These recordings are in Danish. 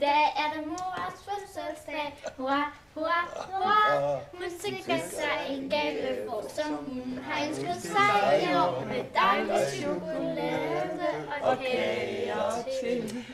dag er det mors fødselsdag. Hurra, hurra, hurra. Musik skal sig en gave for, som hun har ønsket sig i år. Med dejlig chokolade og kager til.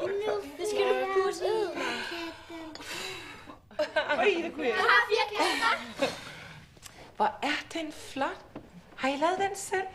Nu det skal du putte ud. Oj, det kunne jeg. Jeg har fire kager. Hvor er den flot. Har I lavet den selv?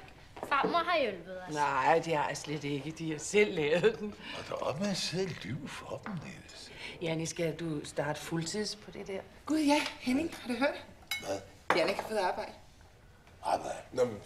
Farmor har hjulpet os. Nej, det har jeg slet ikke. De har selv lavet den. Og der er op med at sidde liv for dem, Niels. Janni, skal du starte fuldtids på det der? Gud ja, Henning, har du hørt? Hvad? Jannik har fået arbejde. Arbejde. Nå, men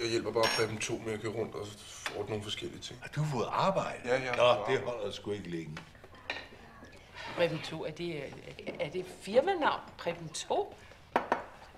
jeg hjælper bare Preben to med at køre rundt og ordne nogle forskellige ting. Har du fået arbejde? Ja, ja. Nå, det holder sgu ikke længe. Preben 2, er det, er det firmanavn? Preben 2?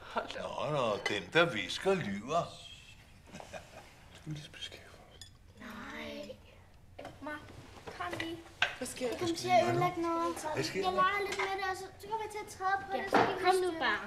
Hold da. Nå, nå, den der visker lyver. Nej. Ma, kom lige. Hvad sker Jeg kommer til at ødelægge noget. Hvad sker Jeg leger lidt med det, og så, så kommer jeg til at træde på ja. det. Så kom nu bare.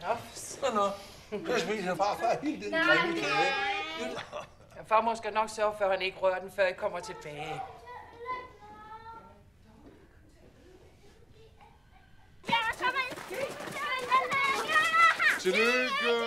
Nå, sådan noget. så spiser farfar hele den Nej, grimme nej. Ja, farmor skal nok sørge for, at han ikke rører den, før I kommer tilbage. Tillykke!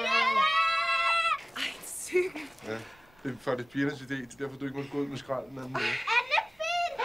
Ja, det er faktisk pigernes idé. Det er derfor, du ikke må gå ud med skrald den anden dag. Er det fint?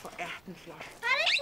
Hvor er den flot. Er det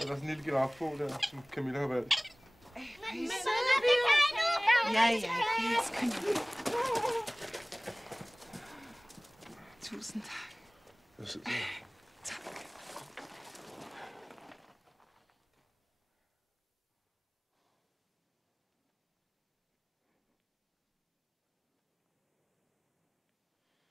Og der er sådan en lille girafbog der, som Camilla har valgt. Men, men, det kan jeg nu. Ja, ja, skal Tusind tak. Jeg sidder